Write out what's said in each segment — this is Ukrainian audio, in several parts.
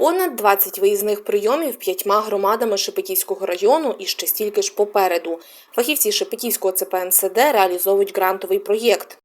Понад 20 виїзних прийомів п'ятьма громадами Шепетівського району і ще стільки ж попереду. Фахівці Шепетівського ЦПНСД реалізовують грантовий проєкт.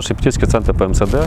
Шепетівський центр ПМСД е,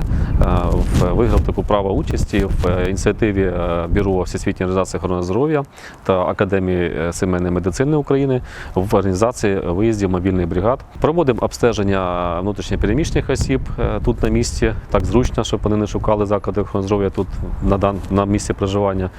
виграв таку право участі в е, ініціативі е, Бюро Всесвітньої організації охорони здоров'я та Академії сімейної медицини України в організації виїздів мобільних бригад. Проводимо обстеження внутрішньопереміщених осіб тут на місці. Так зручно, щоб вони не шукали заклади охорони здоров'я тут на, дан, на місці проживання.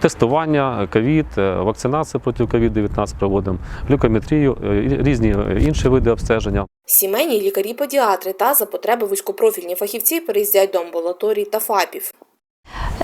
Тестування, ковід, вакцинацію проти ковід-19 проводимо, глюкометрію, різні інші види обстеження. Сімейні лікарі-педіатри та за потреби вузькопрофільні фахівці переїздять до амбулаторій та ФАПів.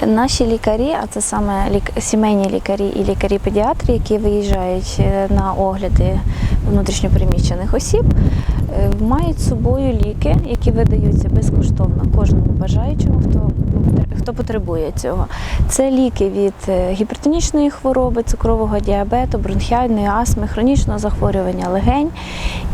Наші лікарі, а це саме сімейні лікарі і лікарі-педіатри, які виїжджають е, на огляди внутрішньопереміщених осіб, е, мають з собою ліки, які видаються безкоштовно кожному бажаючому, хто, хто потребує цього. Це ліки від е, гіпертонічної хвороби, цукрового діабету, бронхіальної астми, хронічного захворювання легень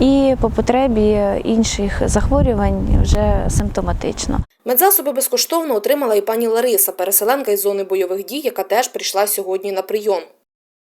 і по потребі інших захворювань вже симптоматично. Медзасоби безкоштовно отримала і пані Лариса, переселенка із зони бойових дій, яка теж прийшла сьогодні на прийом.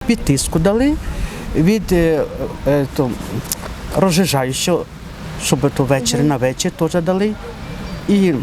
Від тиску дали, від е, е, то, розжижаючого, щоб то ввечері на вечір теж дали. І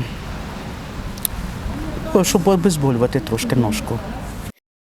щоб обезболювати трошки ножку.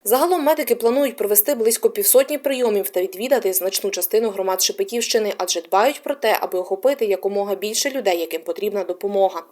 Загалом медики планують провести близько півсотні прийомів та відвідати значну частину громад Шепетівщини, адже дбають про те, аби охопити якомога більше людей, яким потрібна допомога.